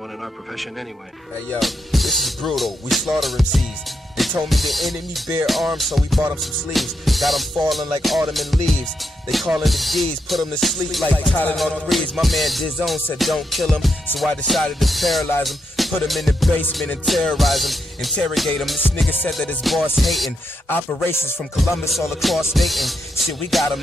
Anyone in our profession anyway. Hey yo, this is brutal. We slaughter MCs. They told me the enemy bear arms, so we bought them some sleeves. Got them falling like autumn leaves. They callin' the D's, put them to sleep like Tylenol threes. My man Dizone said don't kill him, so I decided to paralyze him. Put him in the basement and terrorize him, interrogate him. This nigga said that his boss hating. Operations from Columbus all across Dayton. Shit, we got him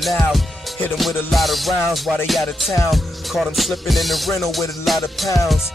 now. Hit him with a lot of rounds while they out of town. Caught him slipping in the rental with a lot of pounds.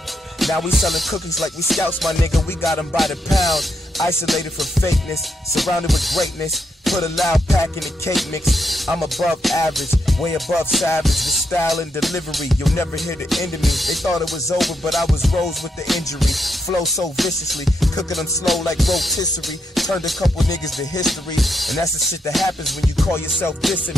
Now we selling cookies like we scouts, my nigga. We got him by the pound. Isolated from fakeness, surrounded with greatness. Put a loud pack in the cake mix. I'm above average, way above savage. With style and delivery, you'll never hear the end of me. They thought it was over, but I was rose with the injury. Flow so viciously, cooking them slow like rotisserie. Turned a couple niggas to history, and that's the shit that happens when you call yourself dissing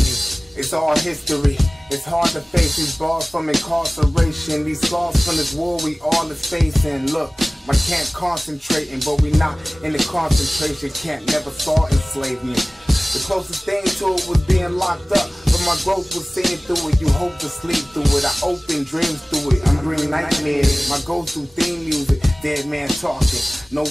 me. It's all history. It's hard to face these bars from incarceration. These scars from this war we all is facing. Look, my camp concentrating, but we not in the concentration camp. Never saw enslavement. The closest thing to it was being locked up. But my growth was seeing through it. You hope to sleep through it. I open dreams through it. I'm bringing nightmares. My go-to theme music. Dead man talking. No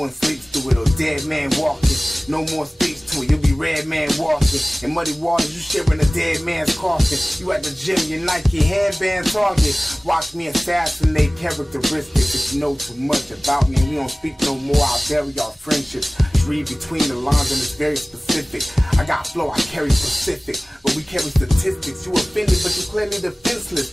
one sleeps through it. Or dead man walking. No more to. You'll be red man walking. In muddy waters, you shivering a dead man's coffin. You at the gym, your Nike headband target. Watch me assassinate characteristics. If you know too much about me we don't speak no more, I'll bury our friendships. Read between the lines and it's very specific. I got flow, I carry specific. But we carry statistics. You offended, but you clearly defenseless.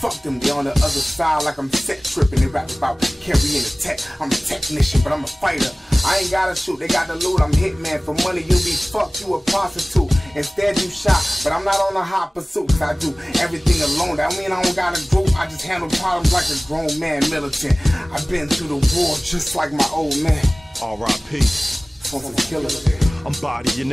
Fuck them, they on the other side like I'm set tripping. They rap about carrying a tech. I'm a technician, but I'm a fighter. I ain't gotta shoot, they got the loot. I'm hitman for money. You be fucked, you a prostitute. Instead, you shot, but I'm not on a hot pursuit. Cause I do everything alone. That mean I don't got a group. I just handle problems like a grown man militant. I've been through the war just like my old man. R.I.P. Fucking killer. I'm bodying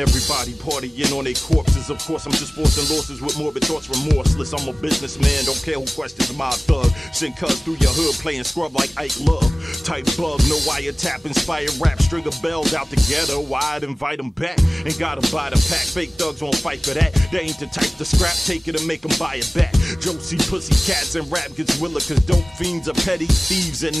everybody, partying on their corpses. Of course, I'm just forcing losses with morbid thoughts, remorseless. I'm a businessman, don't care who questions my thug. Send cuz through your hood, playing scrub like Ike Love. Type bug, no wiretap, inspired rap, string of bells out together. Why I'd invite them back? Ain't gotta buy the pack. Fake thugs won't fight for that. They ain't the type to scrap, take it and make them buy it back. Josie, pussy cats, and rap gets willer, cause dope fiends are petty thieves and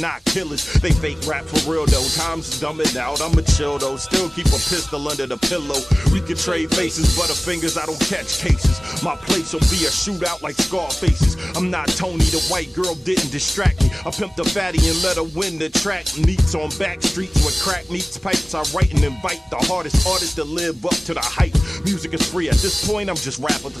not killers. They fake rap for real though. Time's dumbing out, I'ma chill though. Still keep a pistol under the pillow. We can trade faces, butterfingers, I don't catch cases. My place will be a shootout like scar faces. I'm not Tony, the white girl didn't distract me. I pimped a fatty and let her win the track meets on back streets with crack meets pipes. I write and invite the hardest artists to live up to the hype. Music is free at this point, I'm just rapping the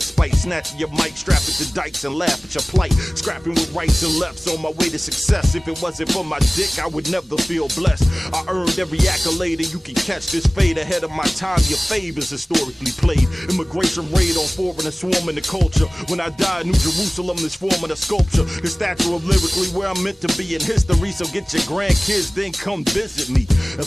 spite. Snatching your mic, strap it to dikes and laugh at your plight. Scrapping with rights and lefts on my way to success. If it wasn't for my dick, I would never feel blessed. I earned every accolade and you can catch this fade ahead of my time. Your fave is historically played. Immigration raid on foreigners swarming the culture. When I die, New Jerusalem is forming a sculpture. The statue of lyrically where I'm meant to be in history. So get your grandkids, then come visit me. And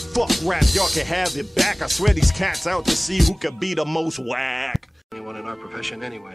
fuck rap, y'all can have it back. I swear these cats out to see who can be the most whack. Anyone in our profession anyway.